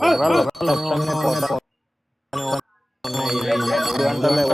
గుర్రాలు గుర్రాలు వస్తానే పోతానే ఉన్నాయి. ఈ మూడు గంటలే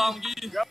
गुलामगी आप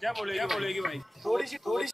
क्या बोलेगी क्या बोलेगी भाई थोड़ी सी थोड़ी सी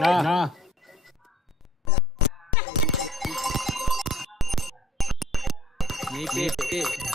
ना। ना। ये पे पे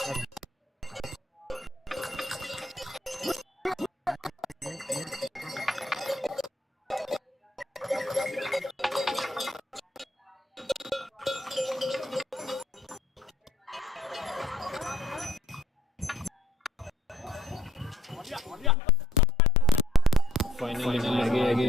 फाइनली आगे आगे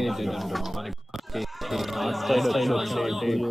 ಆಸ್ಟೈಡ್ ಆಸ್ಟೈಡ್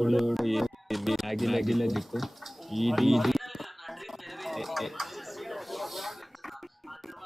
ಇದು ಆಗಿಲ್ಲ ಆಗಿಲ್ಲ ದಿಕ್ಕು ಇದು ಇದು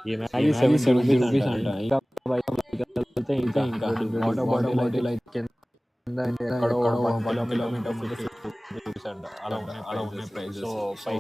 ये मैगी सेवन सेवेंटी रुपीस आटा इनका भाई निकलते हैं इनका इनका वाटर वाटर बॉटल लाइट के अंदर कड़ो कड़ो वालों के लोग इनका फिफ्टी रुपीस आटा अलाउ अलाउ ने प्राइस सो फाइव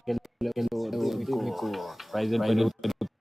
के लोग प्राइस पर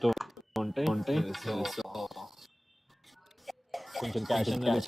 క్యాష్ క్యాష్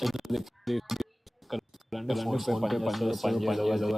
ఫోన్ పే పని పని చేయలేదు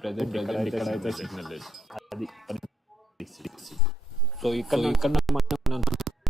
ప్రెసెంట్ ప్రెసెంట్ ఇక్కడ అయితే సిగ్నల్ లేదు. అది సో ఇక్కడ ఇక్కడ మనం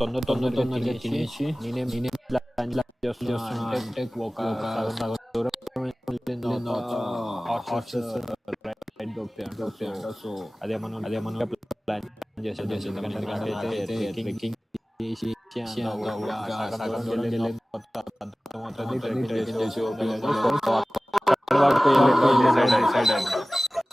తొందర తొందర తొందరగా తినేసి నేనే నేనే ప్లాన్ చేస్తున్నా. అంటే ఒక దూరం సో అదే మనం అదే మనం ప్లాన్ చేసేది ఎందుకంటే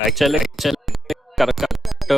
యాక్చువల్లీ కరెక్ట్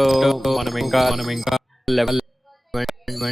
మనం ఇంకా మనం ఇంకా లెవెల్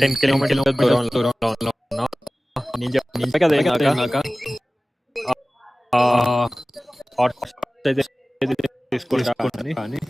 టెన్ కిలోమీటర్ దూరం దూరంలో ఉన్నాం నేను చెప్పా కదా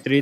త్రీ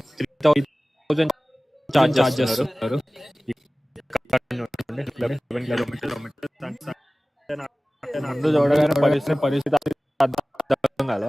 ముందు చూడగానే పరిస్థితి పరిస్థితి అర్థం కదా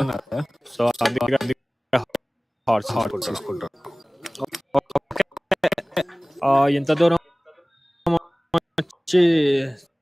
సో అందుకే హార్స్ హార్స్ తీసుకుంటారు. ఎంత దూరం వచ్చి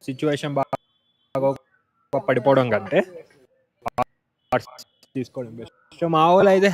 సిచ్యువేషన్ బాగా పడిపోవడం కంటే తీసుకోవడం బెస్ట్ సో మా వాళ్ళు అయితే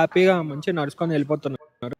హ్యాపీగా మంచిగా నడుచుకొని వెళ్ళిపోతున్నారు.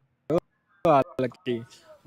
వాళ్ళకి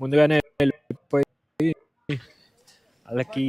ముందుగానే వెళ్ళిపోయి వాళ్ళకి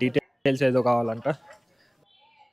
డీటెయిల్స్ ఏదో కావాలంట.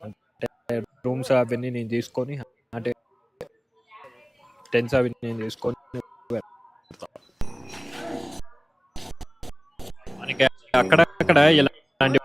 అంటే రూమ్స్ అవన్నీ నేను తీసుకొని అంటే టెన్స్ అవి నేను తీసుకొని మనకి అక్కడక్కడ ఇలాంటి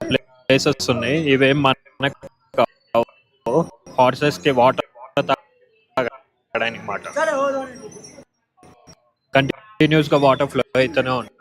ప్లేసెస్ ఉన్నాయి. ఇవేం మనకు హార్సెస్కి వాటర్ తాగడానికి మాట. కంటిన్యూస్గా వాటర్ ఫ్లో అయితేనే ఉంటుంది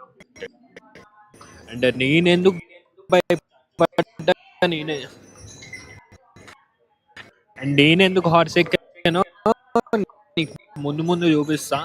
అండ్ నేనెందుకు భయపడ్డా? నేనే. అండ్ నేనెందుకు హార్స్ ఎక్కానో ముందు ముందు చూపిస్తా.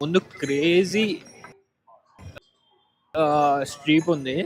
ముందు క్రేజీ స్ట్రీప్ ఉంది.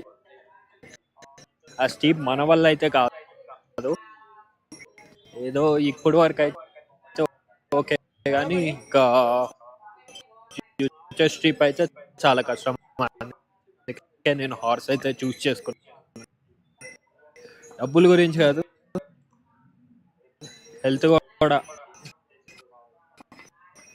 ఆ స్ట్రీప్ మన వల్ల అయితే కాదు. ఏదో ఇప్పుడు వరకు అయితే కానీ ఇంకా ఫ్యూచర్ స్ట్రీప్ అయితే చాలా కష్టం. అందుకే నేను హార్స్ అయితే చూస్ చేసుకున్నాను డబ్బుల గురించి కాదు హెల్త్ కూడా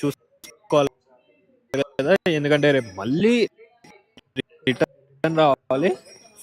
చూసుకోవాలి కదా. ఎందుకంటే రేపు మళ్ళీ రిటర్న్ రావాలి.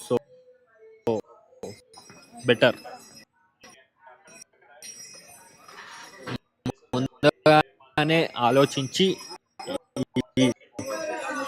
సో బెటర్ ముందుగానే ఆలోచించి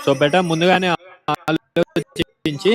సో బెటర్ ముందుగానే ఆలోచించి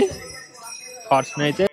హార్స్ని అయితే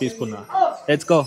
తీసుకున్నా. లెట్స్ గో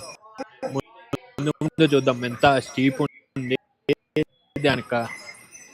ముందు ముందు చూద్దాం ఎంత స్టీప్ ఉంది దానిక.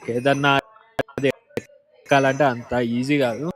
కేదార్నాథ్ ఎక్కాలంటే అంత ఈజీ కాదు.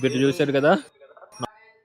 మీరు చూశారు కదా?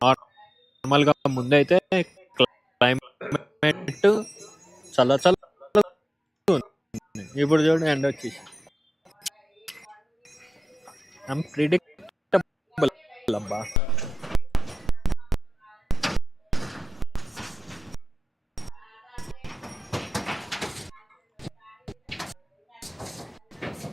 నార్మల్గా ముందైతే క్లైమేట్ చల్ల చల్ల. ఇప్పుడు చూడండి ఎండ వచ్చేసి. ప్రిడిక్టబుల్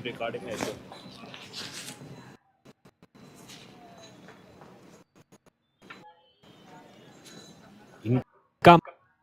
అబ్బా రికార్డింగ్ అయితే. ఇంకా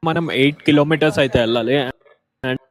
మనం ఎయిట్ కిలోమీటర్స్ అయితే వెళ్ళాలి. అండ్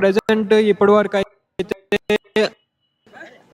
ప్రజెంట్ ఇప్పటి వరకు అయితే